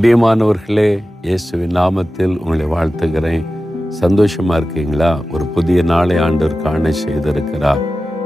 பிரியமானவர்களே இயேசுவின் நாமத்தில் உங்களை வாழ்த்துகிறேன். சந்தோஷமா இருக்கீங்களா? ஒரு புதிய நாளை ஆண்டவர் காண செய்திருக்கிறா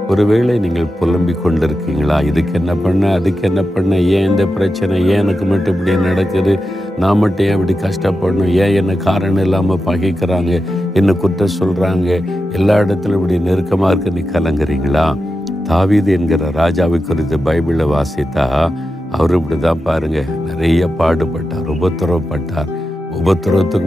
ஒருவேளை நீங்கள் புலம்பி கொண்டிருக்கீங்களா? இதுக்கு என்ன பண்ண? அதுக்கு என்ன பண்ண? ஏன் இந்த பிரச்சனை? ஏன் எனக்கு மட்டும் இப்படி நடக்குது? நான் மட்டும் ஏன் இப்படி கஷ்டப்படணும்? ஏன் என்ன காரணம் இல்லாமல் பகைக்கிறாங்க? என்ன குற்றம் சொல்கிறாங்க எல்லா இடத்துலையும் இப்படி நெருக்கமாக இருக்கு. நீ கலங்குறீங்களா? தாவீது என்கிற ராஜாவை குறித்து பைபிளில் வாசித்தா அவர் இப்படி தான் பாருங்க. நிறைய பாடுபட்டார் உபத்திரவப்பட்டார். உபத்திரவத்துக்கு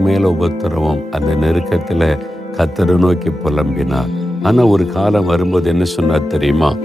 மேலே உபத்திரவம். அந்த நெருக்கத்தில் கத்தரை நோக்கி புலம்பினார். ஆனால் ஒரு காலம் வரும்போது என்ன சொன்னார் தெரியுமா?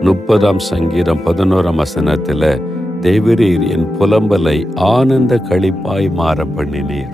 முப்பதாம் சங்கீதம் பதினோராம் வசனத்தில் தேவரீர் என் புலம்பலை ஆனந்த கழிப்பாய் மாற பண்ணினீர்.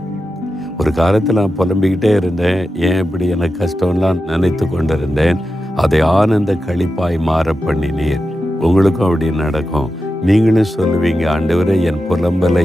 ஒரு காலத்தில் நான் புலம்பிக்கிட்டே இருந்தேன். ஏன் இப்படி எனக்கு கஷ்டம்லாம் நினைத்து கொண்டிருந்தேன். அதை ஆனந்த களிப்பாய் மாற பண்ணினீர். உங்களுக்கும் அப்படி நடக்கும். நீங்களும் சொல்லுவீங்க ஆண்டவரே என் புலம்பலை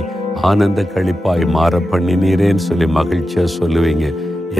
ஆனந்த களிப்பாய் மாற பண்ணினீரேன்னு சொல்லி மகிழ்ச்சியாக சொல்லுவீங்க.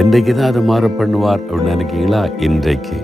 என்றைக்கு தான் அதை மாற பண்ணுவார் அப்படின்னு நினைக்கிறீங்களா? இன்றைக்கு.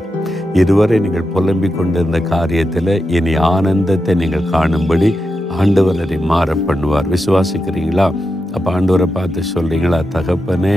இதுவரை நீங்கள் புலம்பி கொண்டிருந்த காரியத்தில் இனி ஆனந்தத்தை நீங்கள் காணும்படி ஆண்டவர் அதை மாற பண்ணுவார். விசுவாசிக்கிறீங்களா? அப்போ ஆண்டவரை பார்த்து சொல்கிறீங்களா தகப்பனே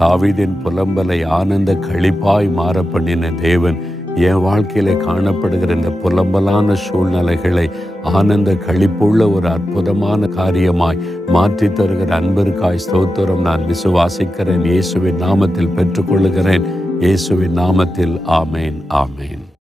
தாவிதின் புலம்பலை ஆனந்த களிப்பாய் மாற பண்ணின தேவன் என் வாழ்க்கையில காணப்படுகிற இந்த புலம்பலான சூழ்நிலைகளை ஆனந்த கழிப்புள்ள ஒரு அற்புதமான காரியமாய் மாற்றி தருகிற அன்பிற்காய் ஸ்தோத்திரம் நான் விசுவாசிக்கிறேன். இயேசுவின் நாமத்தில் பெற்றுக்கொள்ளுகிறேன். இயேசுவின் நாமத்தில் ஆமேன் ஆமேன்.